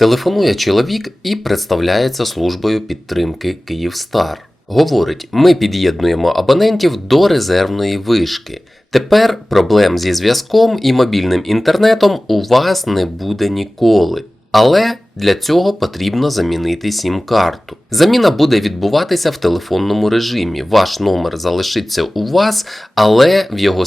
Телефонує чоловік і представляється службою підтримки Київстар. Говорить: ми під'єднуємо абонентів до резервної вишки. Тепер проблем зі зв'язком і мобільним інтернетом у вас не буде ніколи. Але для цього потрібно замінити сім-карту. Заміна буде відбуватися в телефонному режимі. Ваш номер залишиться у вас, але в його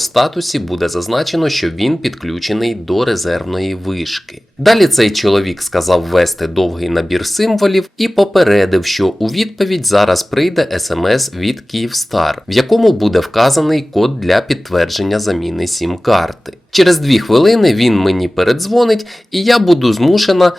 статусі буде зазначено, що він підключений до резервної вишки. Далі цей чоловік сказав ввести довгий набір символів і попередив, що у відповідь зараз прийде смс від Київстар, в якому буде вказаний код для підтвердження заміни сім-карти. Через дві хвилини він мені передзвонить, і я буду змушена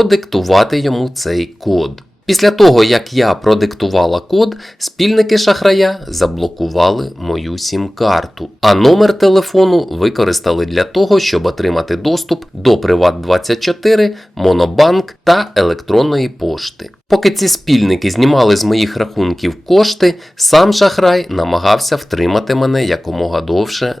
продиктувати йому цей код. Після того, як я продиктувала код, спільники шахрая заблокували мою сім-карту, а номер телефону використали для того, щоб отримати доступ до Приват24, Монобанк та електронної пошти. Поки ці спільники знімали з моїх рахунків кошти, сам шахрай намагався втримати мене якомога довше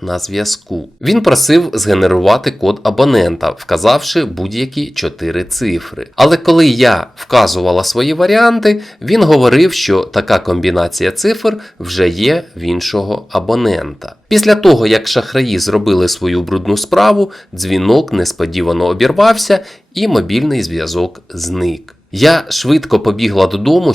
на зв'язку. Він просив згенерувати код абонента, вказавши будь-які чотири цифри. Але коли я вказувала варіанти, він говорив, що така комбінація цифр вже є в іншого абонента. Після того, як шахраї зробили свою брудну справу, дзвінок несподівано обірвався і мобільний зв'язок зник. Я швидко побігла додому,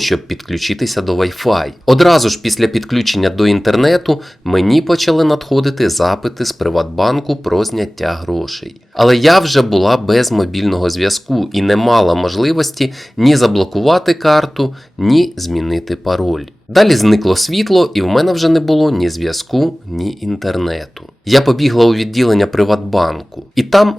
щоб підключитися до Wi-Fi. Одразу ж після підключення до інтернету мені почали надходити запити з Приватбанку про зняття грошей. Але я вже була без мобільного зв'язку і не мала можливості ні заблокувати карту, ні змінити пароль. Далі зникло світло, і в мене вже не було ні зв'язку, ні інтернету. Я побігла у відділення Приватбанку, і там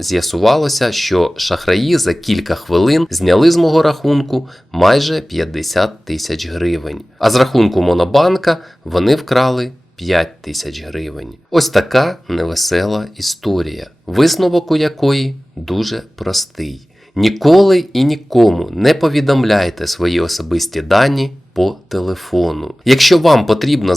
з'ясувалося, що шахраї за кілька хвилин зняли з мого рахунку майже 50 тисяч гривень. А з рахунку Монобанка вони вкрали 5 тисяч гривень. Ось така невесела історія, висновок у якої дуже простий. Ніколи і нікому не повідомляйте свої особисті дані по телефону. Якщо вам потрібно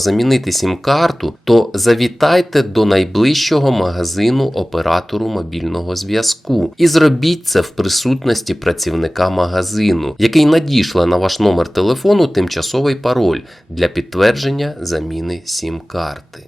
замінити сім-карту, то завітайте до найближчого магазину оператору мобільного зв'язку і зробіть це в присутності працівника магазину, який надішле на ваш номер телефону тимчасовий пароль для підтвердження заміни сім-карти.